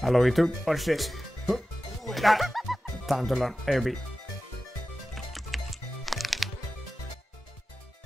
Hello YouTube, watch this. Ah, Time to learn AOB.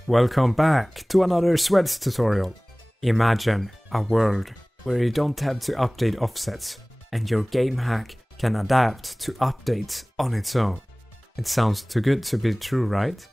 Welcome back to another Swedz tutorial. Imagine a world where you don't have to update offsets and your game hack can adapt to updates on its own. It sounds too good to be true, right?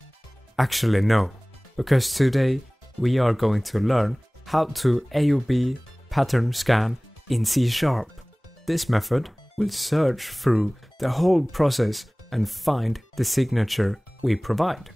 Actually, no, because today we are going to learn how to AOB pattern scan in C Sharp. This method will search through the whole process and find the signature we provide.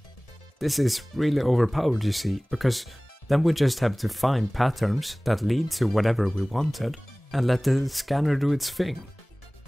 This is really overpowered, you see, because then we just have to find patterns that lead to whatever we wanted and let the scanner do its thing.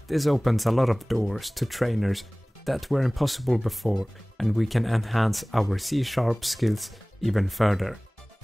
This opens a lot of doors to trainers that were impossible before and we can enhance our C Sharp skills even further.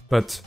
But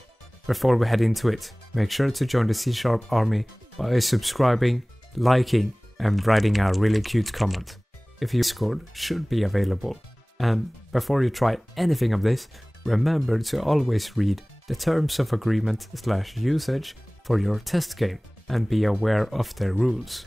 before we head into it, make sure to join the C Sharp army by subscribing, liking, and writing a really cute comment. If you scored, should be available. And before you try anything of this, remember to always read the terms of agreement slash usage for your test game and be aware of their rules.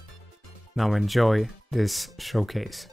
Now enjoy this showcase.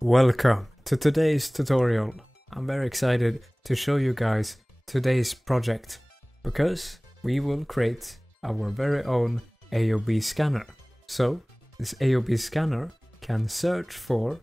Welcome to today's tutorial. I'm very excited to show you guys today's project because we will create our very own AOB scanner. So this AOB scanner can search for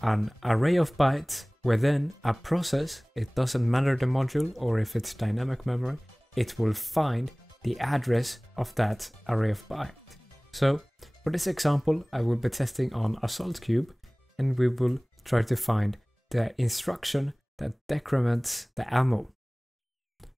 an array of bytes within a process. It doesn't matter the module or if it's dynamic memory, it will find the address of that array of bytes. So for this example, I will be testing on Assault Cube and we will try to find the instruction that decrements the ammo.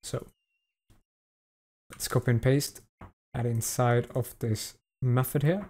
So let's copy and paste add inside of this method here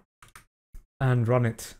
and run it.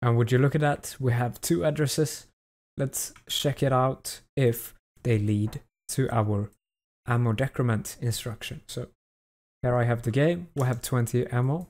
And would you look at that? We have two addresses. Let's check it out if they lead to our ammo decrement instruction. So here I have the game. We have 20 ammo.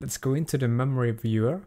Let's go into the memory viewer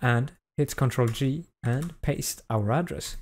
and hit Ctrl G and paste our address.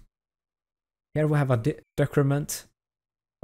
Here we have a de decrement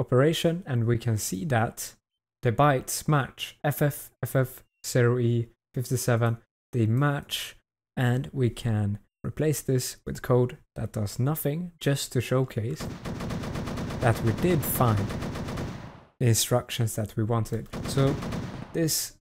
operation and we can see that the bytes match FF, FF, 0E, 57, they match and we can replace this with code that does nothing just to showcase that we did find the instructions that we wanted. So this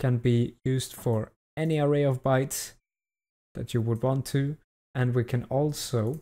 can be used for any array of bytes that you would want to and we can also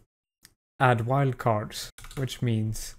add wildcards which means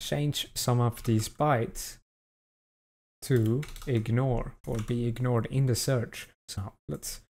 change some of these bytes to ignore or be ignored in the search. So let's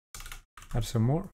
add some more.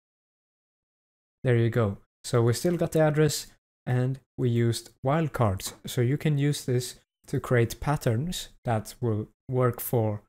There you go. So we still got the address and we used wildcards. So you can use this to create patterns that will work for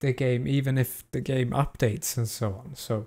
the game even if the game updates and so on. So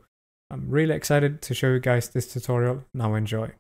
I'm really excited to show you guys this tutorial. Now enjoy.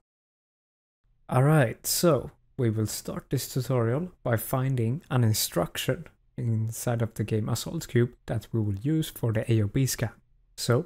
Alright, so we will start this tutorial by finding an instruction inside of the game Assault Cube that we will use for the AOB scan. So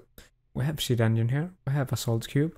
we have Cheat Engine here, we have Assault Cube.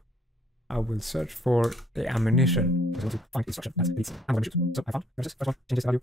I will search for the ammunition. find instruction that leads ammunition. So I found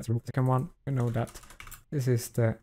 remove the second one. We know that this is the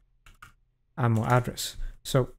ammo address. So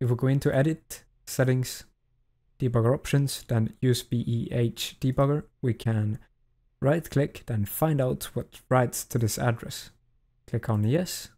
if we go into edit, settings, debugger options, then use VEH debugger, we can Right click, then find out what writes to this address. Click on yes,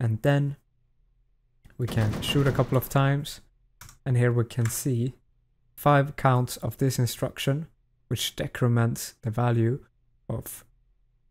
and then we can shoot a couple of times, and here we can see five counts of this instruction, which decrements the value of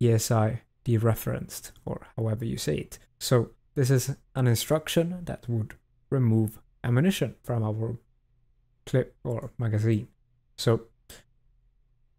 ESI dereferenced, or however you say it. So this is an instruction that would remove ammunition from our clip or magazine. So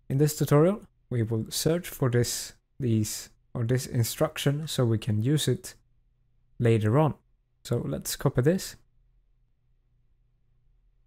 in this tutorial, we will search for this these or this instruction so we can use it later on. So let's copy this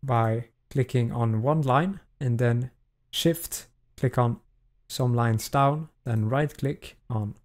by clicking on one line and then shift click on some lines down then right click on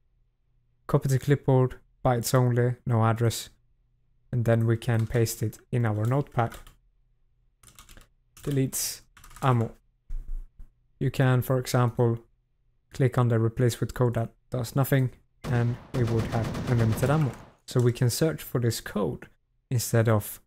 copy to clipboard bytes only no address and then we can paste it in our notepad deletes ammo you can for example click on the replace with code that does nothing, and we would have an unlimited ammo. So we can search for this code instead of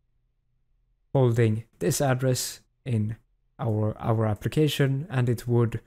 holding this address in our our application and it would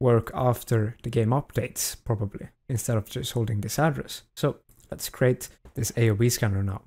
work after the game updates probably instead of just holding this address. So let's create this AOB scanner now.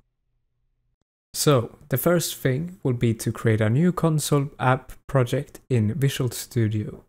So the first thing will be to create a new console app project in Visual Studio.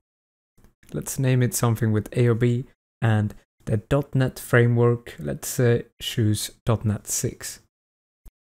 Let's name it something with AOB and the .NET framework, let's uh, choose .NET 6.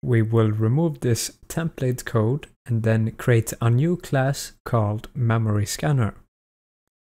We will remove this template code and then create a new class called Memory Scanner.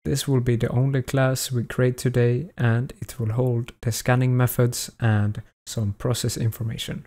This will be the only class we create today and it will hold the scanning methods and some process information.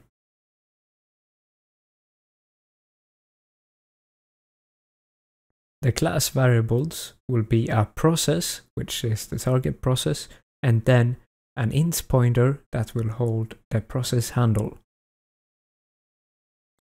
The class variables will be a process, which is the target process, and then an int pointer that will hold the process handle.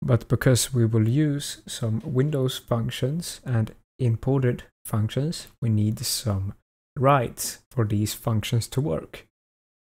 But because we will use some Windows functions and imported functions, we need some writes for these functions to work.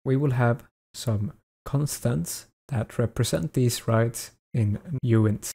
We will have some constants that represent these writes in uint.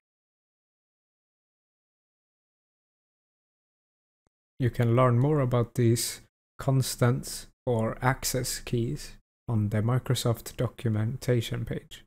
You can learn more about these constants or access keys on the Microsoft documentation page.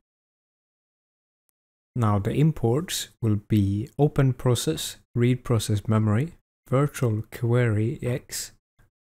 Now the imports will be open process, read process memory, virtual query x,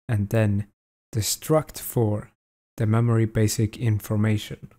and then the struct for the memory basic information.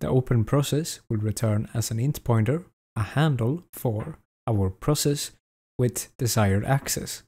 The open process will return as an int pointer a handle for our process with desired access.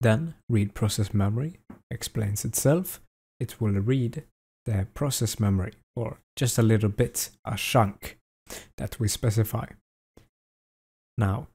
Then read process memory explains itself. It will read the process memory or just a little bit, a chunk that we specify. Now,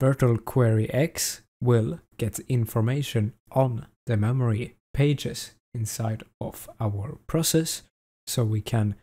Virtual query X will get information on the memory pages inside of our process so we can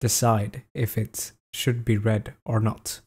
decide if it should be read or not.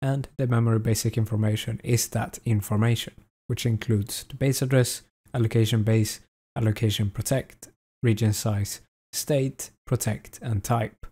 And the memory basic information is that information, which includes the base address, allocation base, allocation protect, region size, state, protect, and type.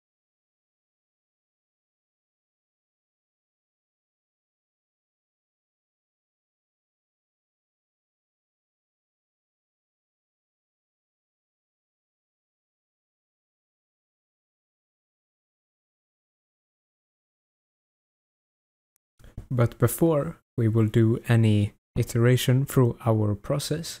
But before we will do any iteration through our process,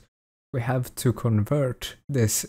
we have to convert this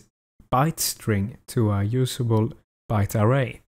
byte string to a usable byte array.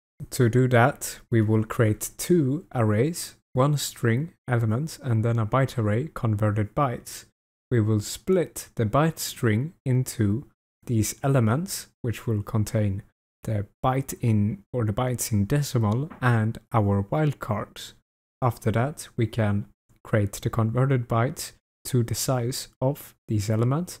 To do that, we will create two arrays, one string element and then a byte array converted bytes. We will split the byte string into these elements, which will contain the byte in or the bytes in decimal and our wildcards. After that, we can create the converted bytes to the size of these elements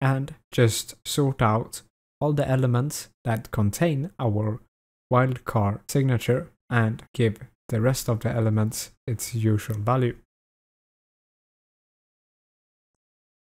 and just sort out all the elements that contain our wildcard signature and give the rest of the elements its usual value.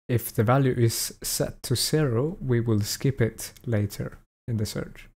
If the value is set to zero, we will skip it later in the search.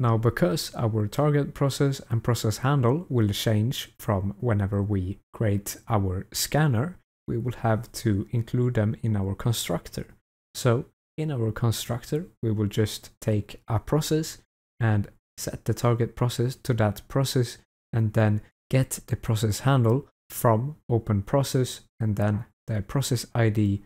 Now, because our target process and process handle will change from whenever we create our scanner, we will have to include them in our constructor. So in our constructor, we will just take a process and set the target process to that process and then get the process handle from open process and then the process ID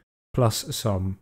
plus some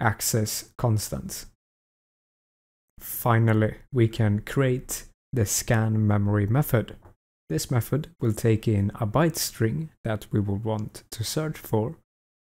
access constants. Finally, we can create the scan memory method. This method will take in a byte string that we will want to search for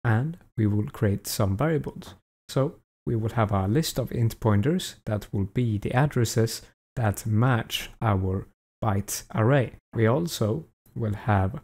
and we will create some variables. So we will have a list of int pointers that will be the addresses that match our byte array. We also will have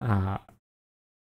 a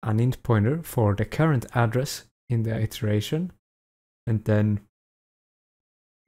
an int pointer for the current address in the iteration, and then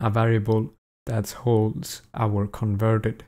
a variable that holds our converted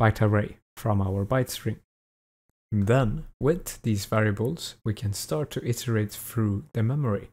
byte array from our byte string. Then, with these variables, we can start to iterate through the memory.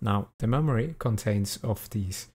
Now, the memory contains of these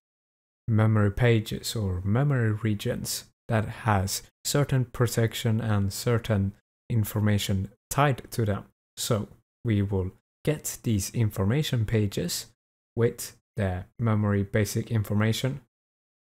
memory pages or memory regions that has certain protection and certain information tied to them. So we will get these information pages with the memory basic information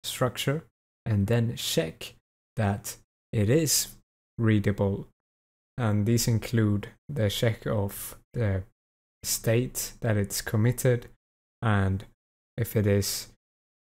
structure and then check that it is readable. And these include the check of the state that it's committed and if it is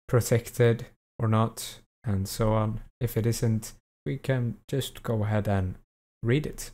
protected or not and so on. If it isn't, we can just go ahead and read it.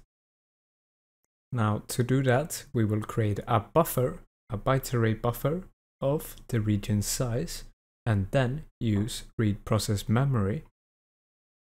Now to do that, we will create a buffer, a byte array buffer of the region size and then use read process memory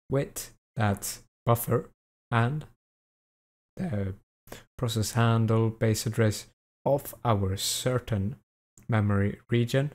with that buffer and the process handle base address of our certain memory region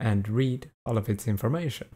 and read all of its information.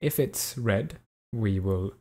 If it's read, we will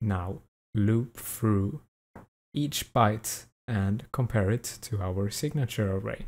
now loop through each byte and compare it to our signature array.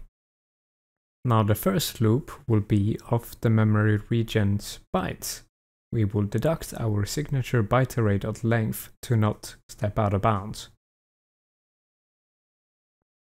Now the first loop will be of the memory region's bytes. We will deduct our signature byte array length to not step out of bounds.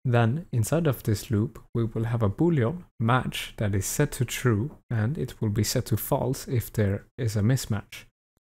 Then, inside of this loop, we will have a boolean match that is set to true and it will be set to false if there is a mismatch.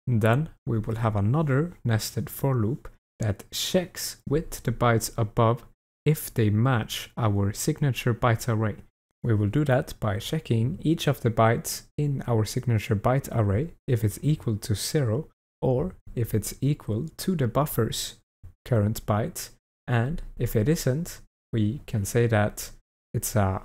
Then we will have another nested for loop that checks with the bytes above if they match our signature byte array. We will do that by checking each of the bytes in our signature byte array if it's equal to zero or if it's equal to the buffer's current byte and if it isn't, we can say that it's a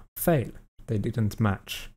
fail, they didn't match.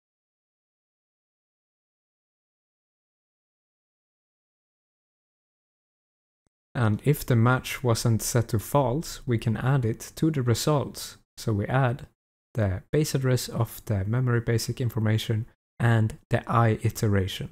And if the match wasn't set to false, we can add it to the results. So we add the base address of the memory basic information and the i iteration.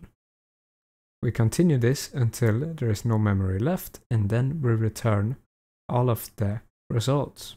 We continue this until there is no memory left and then we return all of the results.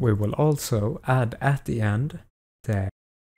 We will also add at the end the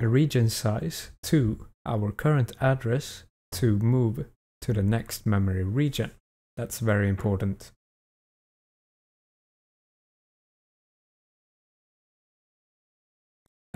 region size to our current address to move to the next memory region. That's very important.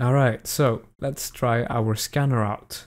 Alright, so let's try our scanner out.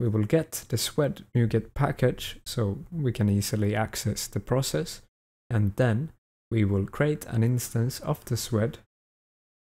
We will get the swed NuGet package so we can easily access the process and then we will create an instance of the swed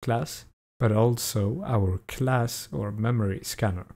class, but also our class or memory scanner.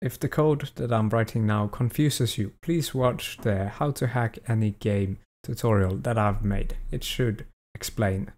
If the code that I'm writing now confuses you, please watch the how to hack any game tutorial that I've made. It should explain.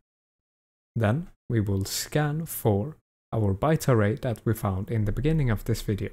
Then we will scan for our byte array that we found in the beginning of this video.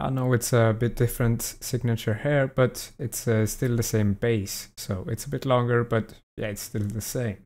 I know it's a bit different signature here, but it's uh, still the same base, so it's a bit longer, but yeah, it's still the same.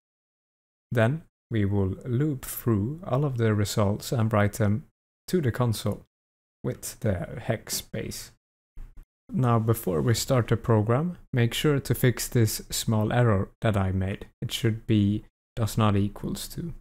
Then we will loop through all of the results and write them to the console with the hex base. Now before we start the program, make sure to fix this small error that I made. It should be does not equals to.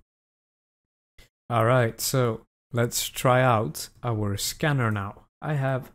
Alright, so let's try out our scanner now. I have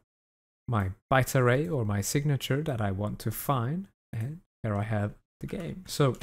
my byte array or my signature that I want to find and here I have the game. So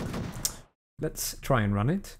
let's try and run it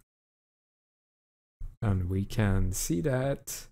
and we can see that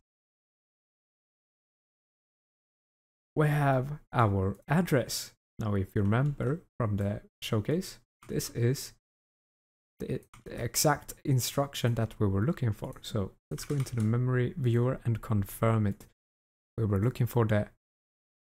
we have our address. Now, if you remember from the showcase, this is the exact instruction that we were looking for. So let's go into the memory viewer and confirm it. We were looking for the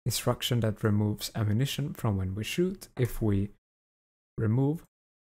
instruction that removes ammunition from when we shoot. If we remove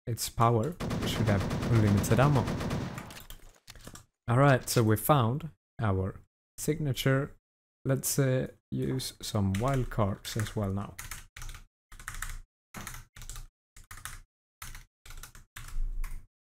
its power, we should have unlimited ammo. Alright, so we found our signature. Let's uh, use some wildcards as well now.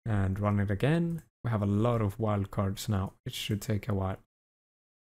And run it again. We have a lot of wildcards now. It should take a while.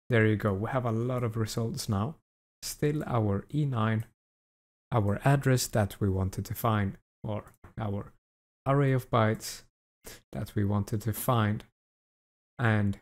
There you go. We have a lot of results now. Still our E9, our address that we wanted to find, or our array of bytes that we wanted to find. And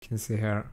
you can see here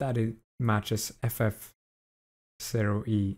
that it matches FF0E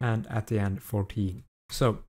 and at the end 14. So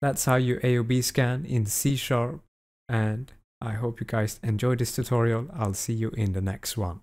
that's how you AOB scan in C Sharp and I hope you guys enjoyed this tutorial. I'll see you in the next one.